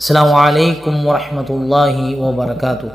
السلام عليكم ورحمة الله وبركاته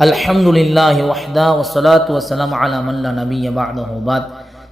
الحمد لله وحده والصلاة والسلام على من لا نبي بعده بعد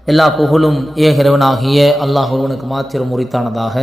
எல்லா புகழும் ஏகிறவனாகிய அல்லாஹ் ஒருவனுக்கு மாத்திரம் உரித்தானதாக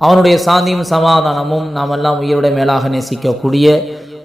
அவனுடைய சாந்தியும் சமாதானமும் நாம் எல்லாம் உயிருடைய மேலாக நேசிக்கக்கூடிய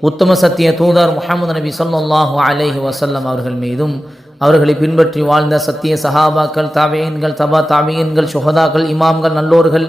உத்தம சத்திய தூதர் முஹம்மது நபி ஸல்லல்லாஹு அலைஹி வஸல்லம் அவர்கள் மீதும் அவர்களை பின்பற்றி வாழ்ந்த சத்திய சஹாபாக்கள் தாபியன்கள் தபா தாபியன்கள் சுஹதாக்கள் இமாம்கள் நல்லோர்கள்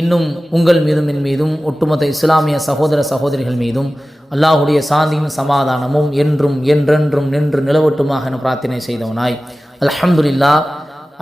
இன்னும் உங்கள் மீதும் என் மீதும் ஒட்டுமொத்த இஸ்லாமிய சகோதர சகோதரிகள் மீதும் அல்லாஹுடைய சாந்தியும் சமாதானமும் என்றும் என்றென்றும் நின்று நிலவட்டுமாக என பிரார்த்தனை செய்தவனாய். அலஹம்துல்லா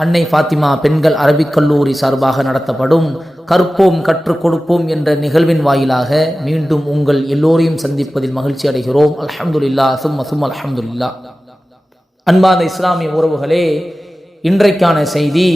அன்னை ஃபாத்திமா பெண்கள் அரபிக் கல்லூரி சார்பாக நடத்தப்படும் கற்போம் கற்றுக் கொடுப்போம் என்ற நிகழ்வின் வாயிலாக மீண்டும் உங்கள் எல்லோரையும் சந்திப்பதில் மகிழ்ச்சி அடைகிறோம். அலஹம்துல்லா சும் அசும் அலஹம்துல்லா அன்பாந்த இஸ்லாமிய உறவுகளே இன்றைக்கான செய்தி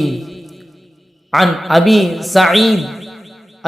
அன் அபி சயீத்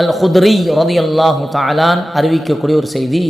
அல் குத்ரி ரதியல்லாஹு தாலான் அறிவிக்கக்கூடிய ஒரு செய்தி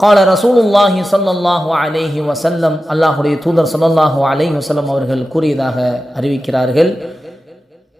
கால ரசூலுல்லாஹி ஸல்லல்லாஹு அலைஹி வஸல்லம் அல்லாஹ்வுடைய தூதர் ஸல்லல்லாஹு அலைஹி வஸல்லம் அவர்கள் கூறியதாக அறிவிக்கிறார்கள்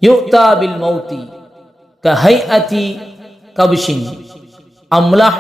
யுக்தா பில் மௌத்தி கஹைஅதி கபிஷின் அம்லஹ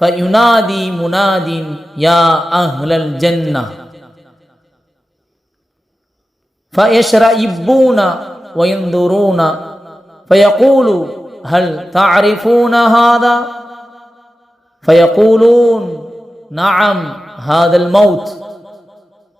فينادي مناد يا أهل الجنة فيشرئبون وينظرون فيقول هل تعرفون هذا؟ فيقولون نعم هذا الموت.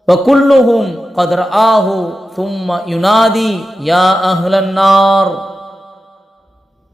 وكلهم قد رآه ثم ينادي يا أهل النار.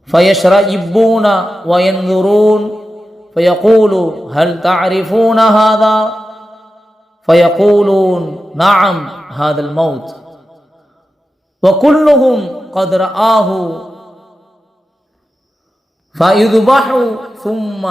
فيشرئبون وينظرون فيقول هل تعرفون هذا؟ فيقولون نعم هذا الموت. وكلهم قد رآه فيذبح ثم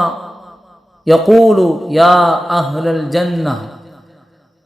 يقول يا أهل الجنة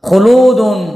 خلود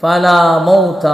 فلا موت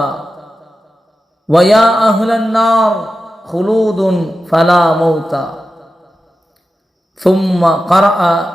ويا أهل النار خلود فلا موت ثم قرأ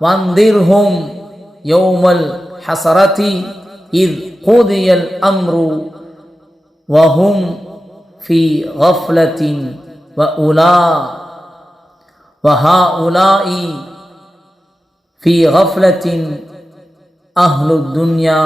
وانذرهم يوم الحسرة إذ قضي الأمر وهم في غفلة وأولئك وهؤلاء في غفلة أهل الدنيا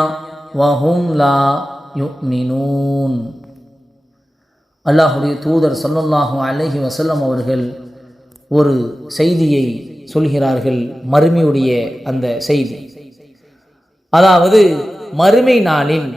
وهم لا يؤمنون அல்லாஹுடைய தூதர் சொல்லல்லாஹு அலைஹி வசல்லம் அவர்கள் ஒரு செய்தியை சொல்கிறார்கள் மறுமையுடைய அந்த செய்தி அதாவது மறுமை நாளில்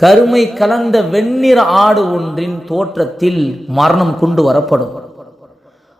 கருமை கலந்த வெண்ணிற ஆடு ஒன்றின் தோற்றத்தில் மரணம் கொண்டு வரப்படும்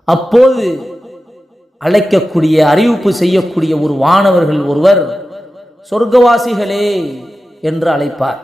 அப்போது அழைக்கக்கூடிய அறிவிப்பு செய்யக்கூடிய ஒரு வானவர்கள் ஒருவர் சொர்க்கவாசிகளே என்று அழைப்பார்.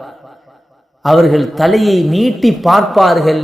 அவர்கள் தலையை நீட்டி பார்ப்பார்கள்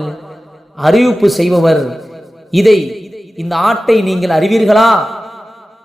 அறிவிப்பு செய்பவர் இதை இந்த ஆட்டை நீங்கள் அறிவீர்களா?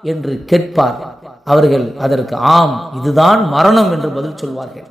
என்று கேட்பார். அவர்கள் அதற்கு ஆம் இதுதான் மரணம் என்று பதில் சொல்வார்கள்.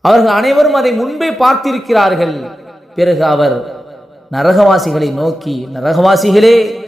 அவர்கள் அனைவரும் அதை முன்பே பார்த்திருக்கிறார்கள். பிறகு அவர் நரகவாசிகளை நோக்கி நரகவாசிகளே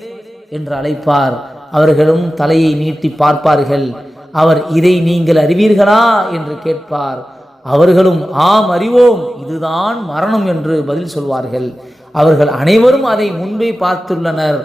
என்று அழைப்பார். அவர்களும் தலையை நீட்டி பார்ப்பார்கள். அவர் இதை நீங்கள் அறிவீர்களா? என்று கேட்பார். அவர்களும் ஆம் அறிவோம். இதுதான் மரணம் என்று பதில் சொல்வார்கள். அவர்கள் அனைவரும் அதை முன்பே பார்த்துள்ளனர்.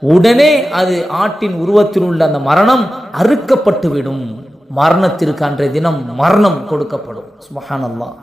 உடனே அது ஆட்டின் உருவத்தில் உள்ள அந்த மரணம் அறுக்கப்பட்டுவிடும். மரணத்திற்கு அன்றைய தினம் மரணம் கொடுக்கப்படும். சுமஹான் அல்லா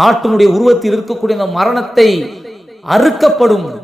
ஆட்டினுடைய உருவத்தில் இருக்கக்கூடிய அந்த மரணத்தை அறுக்கப்படும்.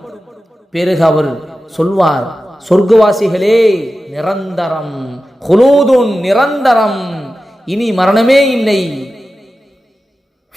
பிறகு அவர் சொல்வார் சொர்க்கவாசிகளே நிரந்தரம். குலூதுன் நிரந்தரம். இனி மரணமே இல்லை.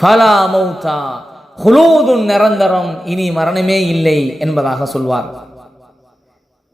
ஃபலா மௌதா குலூதுன் நிரந்தரம். இனி மரணமே இல்லை என்பதாக சொல்வார்.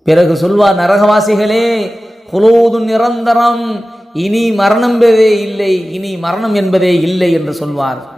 பிறகு சொல்வார் நரகவாசிகளே குலூதுன் நிரந்தரம். இனி மரணம் என்பதே இல்லை. இனி மரணம் என்பதே இல்லை என்று சொல்வார்.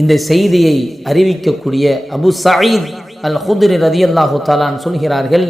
இந்த செய்தியை அறிவிக்கக்கூடிய அபு சயீத் அல் ஹுதிரி ரதி அல்லாஹு தாலான் சொல்கிறார்கள்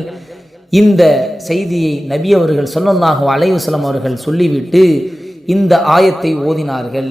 இந்த செய்தியை நபி அவர்கள் சொல்லல்லாஹு அலைவசலம் அவர்கள் சொல்லிவிட்டு இந்த ஆயத்தை ஓதினார்கள்.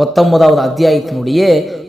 பத்தொன்பதாவது அத்தியாயத்தினுடைய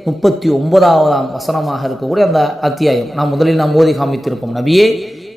முப்பத்தி ஒன்பதாவதாம் வசனமாக இருக்கக்கூடிய அந்த அத்தியாயம். நாம் முதலில் நாம் ஓதி காமித்திருப்போம். நபியே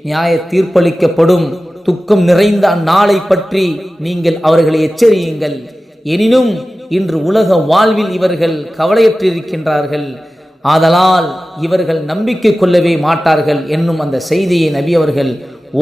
நியாய தீர்ப்பளிக்கப்படும் துக்கம் நிறைந்த அந்நாளை பற்றி நீங்கள் அவர்களை எச்சரியுங்கள். எனினும் இன்று உலக வாழ்வில் இவர்கள் கவலையற்றிருக்கின்றார்கள். ஆதலால் இவர்கள் நம்பிக்கை கொள்ளவே மாட்டார்கள் என்னும் அந்த செய்தியை நபி அவர்கள்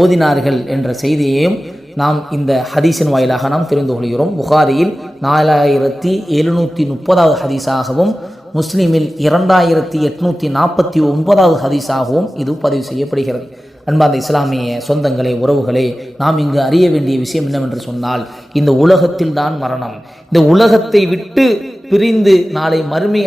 ஓதினார்கள் என்ற செய்தியையும் நாம் இந்த ஹதீஸின் வாயிலாக நாம் தெரிந்து கொள்கிறோம். புகாரியில் நாலாயிரத்தி எழுநூற்றி முப்பதாவது ஹதீஸாகவும் முஸ்லீமில் இரண்டாயிரத்தி எட்நூற்றி நாற்பத்தி ஒன்பதாவது ஹதீஸாகவும் இது பதிவு செய்யப்படுகிறது. அன்பார்ந்த இஸ்லாமிய சொந்தங்களே உறவுகளே நாம் இங்கு அறிய வேண்டிய விஷயம் என்னவென்று சொன்னால் இந்த உலகத்தில் தான் மரணம். இந்த உலகத்தை விட்டு பிரிந்து நாளை மறுமை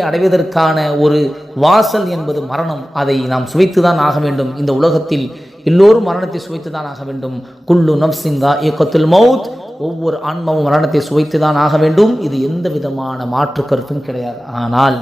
அடைவதற்கான ஒரு வாசல் என்பது மரணம். அதை நாம் சுவைத்துதான் ஆக வேண்டும். இந்த உலகத்தில் எல்லோரும் மரணத்தை சுவைத்துதான் ஆக வேண்டும். குல்லு நப்சிங்கா இயக்கத்தில் மவுத். ஒவ்வொரு ஆன்மாவும் மரணத்தை சுவைத்துதான் ஆக வேண்டும். இது எந்த விதமான மாற்று கருத்தும் கிடையாது. ஆனால்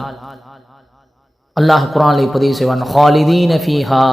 அல்லாஹ் குரானை பதிவு செய்வான் ஹாலிதீன ஃபீஹா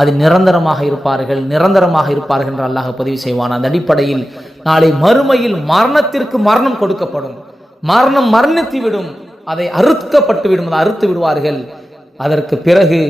அது நிரந்தரமாக இருப்பார்கள் நிரந்தரமாக இருப்பார்கள் என்று அல்லாஹ் பதிவு செய்வான். அந்த அடிப்படையில் நாளை மறுமையில் மரணத்திற்கு மரணம் கொடுக்கப்படும். மரணம் மரணித்து விடும் அதை அறுக்கப்பட்டு விடும் அதை அறுத்து விடுவார்கள். அதற்கு பிறகு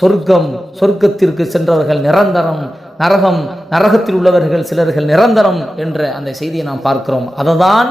சொர்க்கம் சொர்க்கத்திற்கு சென்றவர்கள் நிரந்தரம் நரகம் நரகத்தில் உள்ளவர்கள் சிலர்கள் நிரந்தரம் என்ற அந்த செய்தியை நாம் பார்க்கிறோம். அததான்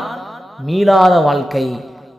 மீளாத வாழ்க்கை.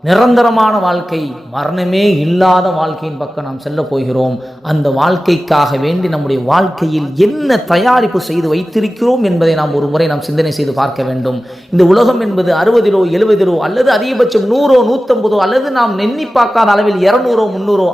நிரந்தரமான வாழ்க்கை மரணமே இல்லாத வாழ்க்கையின் பக்கம் நாம் செல்ல போகிறோம். அந்த வாழ்க்கைக்காக வேண்டி நம்முடைய வாழ்க்கையில் என்ன தயாரிப்பு செய்து வைத்திருக்கிறோம் என்பதை நாம் ஒரு முறை நாம் சிந்தனை செய்து பார்க்க வேண்டும். இந்த உலகம் என்பது அறுபதிலோ எழுபதிலோ அல்லது அதிகபட்சம் நூறோ நூற்றம்பதோ அல்லது நாம் நெண்ணி பார்க்காத அளவில் இருநூறோ முந்நூறோ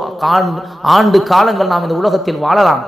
ஆண்டு காலங்கள் நாம் இந்த உலகத்தில் வாழலாம்.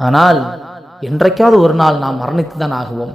ஆனால் என்றைக்காவது ஒரு நாள் நாம் மரணித்து தான் ஆகுவோம்.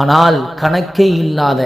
ஆனால் கணக்கே இல்லாத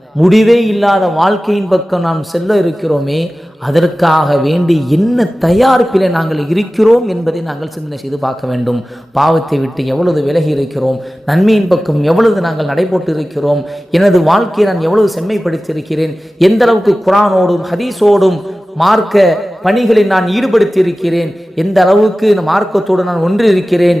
முடிவே இல்லாத வாழ்க்கையின் பக்கம் நாம் செல்ல இருக்கிறோமே அதற்காக வேண்டி என்ன தயாரிப்பில் நாங்கள் இருக்கிறோம் என்பதை நாங்கள் சிந்தனை செய்து பார்க்க வேண்டும். பாவத்தை விட்டு எவ்வளவு விலகி இருக்கிறோம் நன்மையின் பக்கம் எவ்வளவு நாங்கள் நடைபோட்டு இருக்கிறோம் எனது வாழ்க்கையை நான் எவ்வளவு செம்மைப்படுத்தி இருக்கிறேன் எந்த அளவுக்கு குரானோடும் ஹதீஸோடும் மார்க்க பணிகளில் நான் ஈடுபடுத்தி இருக்கிறேன் எந்த அளவுக்கு மார்க்கத்தோடு நான் ஒன்று இருக்கிறேன்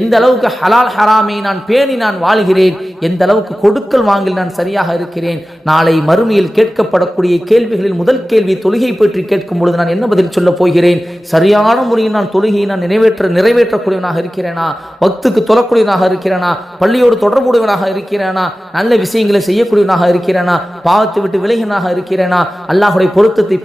எந்த அளவுக்கு ஹலால் ஹராமை நான் பேணி நான் வாழ்கிறேன். எந்த அளவுக்கு கொடுக்கல் வாங்கில் நான் சரியாக இருக்கிறேன். நாளை மறுமையில் கேட்கப்படக்கூடிய கேள்விகளில் முதல் கேள்வி தொழுகை பற்றி கேட்கும் பொழுது நான் என்ன பதில் சொல்ல போகிறேன்? சரியான முறையில் நான் தொழுகையை நான் நிறைவேற்ற நிறைவேற்றக்கூடியவனாக இருக்கிறேனா? பக்துக்கு தொழக்கூடியவனாக இருக்கிறேனா? பள்ளியோடு தொடர்புடையவனாக இருக்கிறேனா? நல்ல விஷயங்களை செய்யக்கூடியவனாக இருக்கிறேனா? பாவத்தை விட்டு விலகினாக இருக்கிறேனா? அல்லாஹுடைய பொருத்தத்தை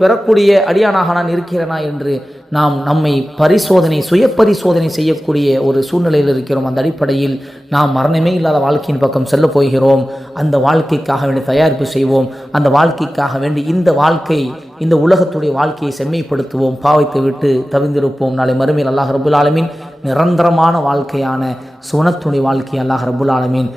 பெறக்கூடிய அடியானாக நான் இருக்கிறேன். என்று நாம் நம்மை பரிசோதனை சுய பரிசோதனை செய்யக்கூடிய ஒரு சூழ்நிலையில் இருக்கிறோம். அந்த அடிப்படையில் நாம் மரணமே இல்லாத வாழ்க்கையின் பக்கம் செல்ல போகிறோம். அந்த வாழ்க்கைக்காக வேண்டி தயாரிப்பு செய்வோம். அந்த வாழ்க்கைக்காக வேண்டி இந்த வாழ்க்கை இந்த உலகத்துடைய வாழ்க்கையை செம்மைப்படுத்துவோம். பாவத்தை விட்டு தவிர்ந்திருப்போம் நாளை மறுமையில் அல்லாஹ் ரபுல் ஆலமின் நிரந்தரமான வாழ்க்கையான சுனத்துணை வாழ்க்கை அல்லாஹ் ரபுல் ஆலமின்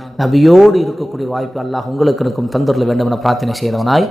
நபியோடு இருக்கக்கூடிய வாய்ப்பு அல்லாஹ் உங்களுக்கு இருக்கும் தந்துள்ள வேண்டும் என பிரார்த்தனை செய்தவனாய்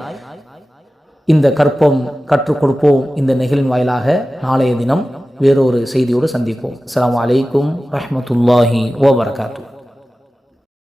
இந்த கற்பம் கற்றுக் கொடுப்போம் இந்த நிகழ்வின் வாயிலாக நாளைய தினம் வேறொரு செய்தியோடு சந்திப்போம். அஸ்லாம் வலைக்கும் ரஹமத்துல்லாஹி ஓபர்காத்தூ